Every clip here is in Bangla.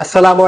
আসসালামু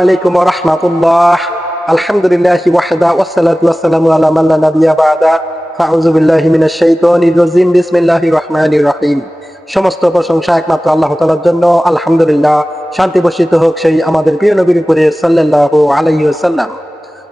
সমস্ত প্রশংসা একমাত্র আল্লাহ জন্য। আলহামদুলিল্লাহ। শান্তি বর্ষিত হোক সেই আমাদের প্রিয় নবীর উপরে সাল্লাল্লাহু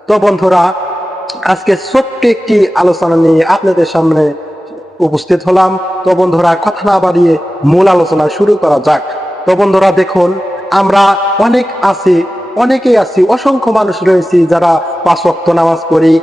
তো বন্ধুরা, আজকে ছোট্ট একটি আলোচনা নিয়ে আপনাদের সামনে উপস্থিত হলাম। তো বন্ধুরা, কথা না বাড়িয়ে মূল আলোচনা শুরু করা যাক। তো বন্ধুরা, দেখুন আমরা অনেক আছি, অনেকেই আছি, অসংখ্য মানুষ রয়েছি যারা পাঁচ ওয়াক্ত নামাজ পড়ি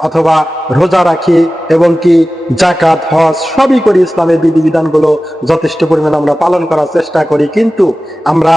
অথবা রোজা রাখি এবং কি জাকাত হজ সবই করি ইসলামের বিধিবিধানগুলো যথেষ্ট পরিমাণে আমরা পালন করার চেষ্টা করি। কিন্তু আমরা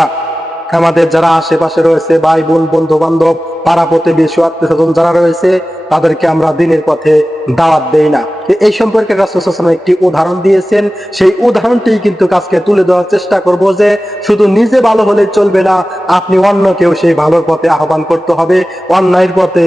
আমাদের যারা আশেপাশে রয়েছে ভাই বোন বন্ধু বান্ধব পাড়া প্রতিবেশী আত্মীয় স্বজন যারা রয়েছে তাদেরকে আমরা দিনের পথে দাওয়াত দেই না। এই সম্পর্কে রাসুল একটি উদাহরণ দিয়েছেন। সেই উদাহরণটি কিন্তু কাজকে তুলে দেওয়ার চেষ্টা করব যে শুধু নিজে ভালো হলে চলবে না, আপনি অন্যকেও সেই ভালোর পথে আহ্বান করতে হবে। অন্যায়ের পথে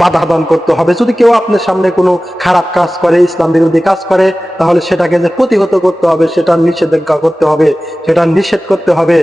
বাধা দান করতে হবে। যদি কেউ আপনার সামনে কোনো খারাপ কাজ করে, ইসলাম বিরোধী কাজ করে, তাহলে সেটাকে যে প্রতিহত করতে হবে, সেটা নিষেধাজ্ঞা করতে হবে, সেটা নিষেধ করতে হবে।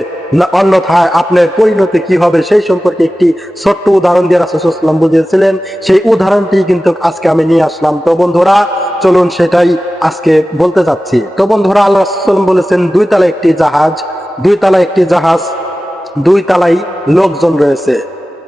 অন্যথায় আপনার পরিণতি কি হবে, সেই সম্পর্কে একটি ছোট্ট উদাহরণ দিয়ে রাসুলাম বুঝিয়েছিলেন। সেই উদাহরণটি কিন্তু আজকে আমি নিয়ে আসলাম। তো বন্ধুরা, চলুন সেটাই আজকে বলতে চাচ্ছি তো বন্ধুরা, আল্লাহ রাসূল বলেছেন, দুই তালা একটি জাহাজ, দুই তালা একটি জাহাজ দুই তালাই লোকজন রয়েছে।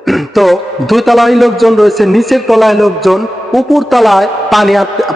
তো দুই তলায় লোকজন রয়েছে, নিচের তলায় লোকজন উপর তলায় পানি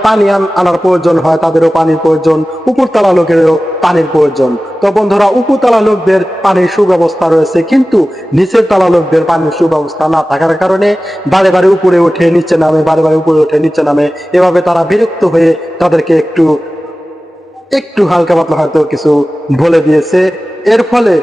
পানি আনার প্রয়োজন হয়, তাদেরও পানির প্রয়োজন উপর তলা লোকেরও পানির প্রয়োজন। তো বন্ধুরা উপর তলা লোকদের পানির সুব্যবস্থা রয়েছে, কিন্তু নিচের তলা লোকদের পানির সুব্যবস্থা না থাকার কারণে বারে বারে উপরে উঠে, নিচে নামে, বারে বারে উপরে উঠে, নিচে নামে, এভাবে তারা বিরক্ত হয়ে তাদেরকে একটু একটু হালকা পাতলা হয়তো কিছু বলে দিয়েছে। এর ফলে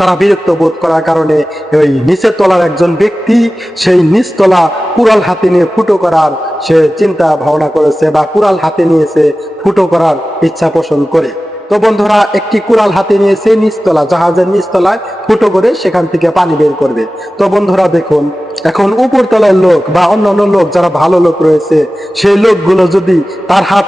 তারা বিরক্ত বোধ করার কারণে ওই নিচের তলার একজন ব্যক্তি সেই নিচতলা কুড়াল হাতে নিয়ে ফুটো করার সে চিন্তা ভাবনা করেছে বা কুড়াল হাতে নিয়েছে ফুটো করার ইচ্ছা পোষণ করে। তো বন্ধুরা, একটি কুড়াল হাতে নিয়েছে নিচতলা জাহাজের নিচতলায় ফুটো করে সেখান থেকে পানি বের করবে। তো বন্ধুরা, দেখুন, এখন উপর তলার লোক বা অন্যান্য লোক যারা ভালো লোক রয়েছে, সেই লোকগুলো যদি তার হাত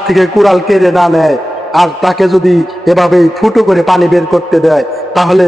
থেকে কুড়াল কেড়ে না নেয় আর তাকে যদি এভাবেই ফুটো করে পানি বের করতে দেয়, তাহলে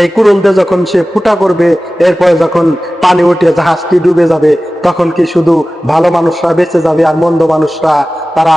এই কুড়ুলতে যখন সে ফুটা করবে, এরপরে যখন পানি উঠে জাহাজটি ডুবে যাবে, তখন কি শুধু ভালো মানুষরা বেঁচে যাবে আর মন্দ মানুষরা তারা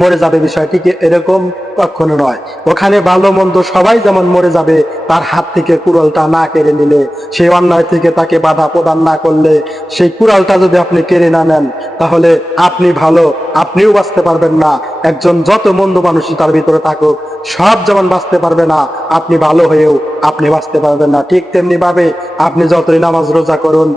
মরে যাবে বিষয়টিকে এরকম কখনো নয়। ওখানে ভালো মন্দ সবাই যেমন মরে যাবে, তার হাত থেকে কুড়ালটা না কেড়ে নিলে, সেই অন্যায় থেকে তাকে বাধা প্রদান না করলে, সেই কুড়ালটা যদি আপনি কেড়ে না নেন, তাহলে আপনি ভালো, আপনিও বাঁচতে পারবেন না। একজন যত মন্দ মানুষই তার ভিতরে থাকুক, সব যেমন বাঁচতে পারবে না, আপনি ভালো হয়েও আপনি বাঁচতে পারবেন না। ঠিক তেমনি ভাবে আপনি যতই নামাজ রোজা করুন,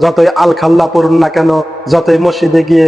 যতই আলখাল্লা পড়ুন না কেন, যতই মসজিদে গিয়ে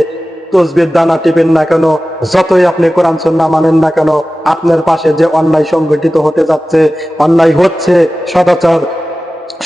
তসবির দানা টিপেন না কেন? যতই আপনি কোরআন সন্না মানেন না কেন, আপনার পাশে যে অন্যায় সংগঠিত হতে যাচ্ছে, অন্যায় হচ্ছে, সদাচার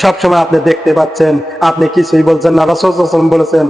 সবসময় আপনি দেখতে পাচ্ছেন। আপনি কিছুই বলছেন না। রসম বলেছেন,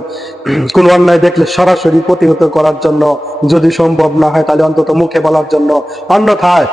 কোন অন্যায় দেখলে সরাসরি প্রতিহত করার জন্য যদি সম্ভব না হয়, তাহলে অন্তত মুখে বলার জন্য। অন্যথায়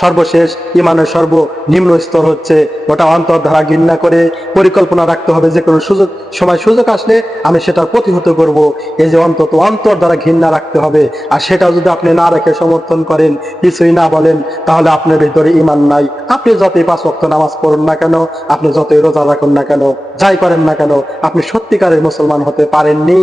সর্বশেষ ইমানের সর্বনিম্ন স্তর হচ্ছে ওটা অন্তর ধারা ঘৃণা করে পরিকল্পনা রাখতে হবে, যে কোনো সুযোগ, সময় সুযোগ আসলে আমি সেটা প্রতিহত করব। এই যে অন্তত অন্তর দ্বারা ঘৃণা রাখতে হবে, আর সেটা যদি আপনি না রেখে সমর্থন করেন, কিছুই না বলেন, তাহলে আপনার ভিতরে ইমান নাই। আপনি যতই পাঁচ ওয়াক্ত নামাজ পড়ুন না কেন, আপনি যতই রোজা রাখুন না কেন, যাই করেন না কেন, আপনি সত্যিকারের মুসলমান হতে পারেননি।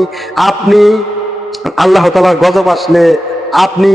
আপনি আল্লাহ তালার গজব আসলে আপনি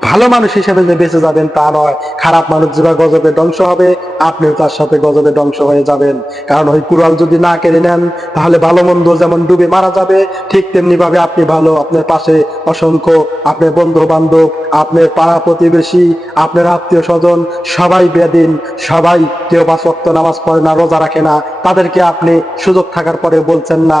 ভালো মানুষ হিসেবে যে বেঁচে যাবেন তা নয়। খারাপ মানুষ যেভাবে গজবে ধ্বংস হবে, আপনিও তার সাথে গজবে ধ্বংস হয়ে যাবেন। কারণ ওই কুড়াল যদি না কেড়ে নেন, তাহলে ভালো মন্দ যেমন ডুবে মারা যাবে, ঠিক তেমনি ভাবে আপনি ভালো, আপনার পাশে অসংখ্য, আপনার বন্ধু বান্ধব আপনার পাড়া প্রতিবেশী, আপনার আত্মীয় স্বজন সবাই বেদিন, সবাই কেউ পাঁচ ওয়াক্ত নামাজ পড়ে না, রোজা রাখে না। তাদেরকে আপনি সুযোগ থাকার পরে বলছেন না,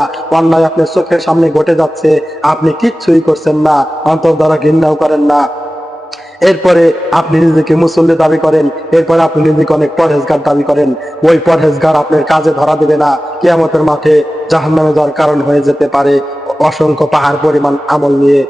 অন্যায় আপনার চোখের সামনে ঘটে যাচ্ছে, আপনি কিচ্ছুই করছেন না, অন্তর দ্বারা ঘৃণাও করেন না। এরপরে আপনি নিজেকে মুসল্লি দাবি করেন, এরপরে আপনি নিজেকে অনেক পরহেজগার দাবি করেন। ওই পরহেজগার আপনার কাজে ধরা দেবে না। কেয়ামতের মাঠে জাহান্নামে যাওয়ার কারণ হয়ে যেতে পারে। অসংখ্য পাহাড় পরিমাণ আমল নিয়ে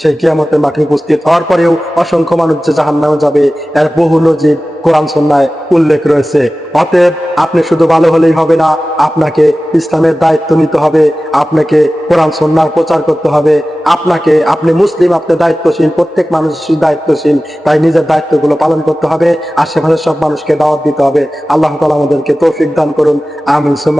সেই কিয়ামতের মাঠে উপস্থিত হওয়ার পরেও অসংখ্য মানুষ যে জাহান্নামে যাবে, এর বহু নজির কোরআন সন্ন্যায় উল্লেখ রয়েছে। অতএব আপনি শুধু ভালো হলেই হবে না, আপনাকে ইসলামের দায়িত্ব নিতে হবে, আপনাকে কোরআন সন্ন্যার প্রচার করতে হবে, আপনাকে, আপনি মুসলিম, আপনি দায়িত্বশীল, প্রত্যেক মানুষ দায়িত্বশীল, তাই নিজের দায়িত্বগুলো পালন করতে হবে আশেপাশের সব মানুষকে দাওয়াত দিতে হবে। আল্লাহ তালা আমাদেরকে তৌফিক দান করুন, আমিন সুম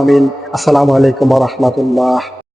আমিন। আসসালামু আলাইকুম রহমতুল্লাহ।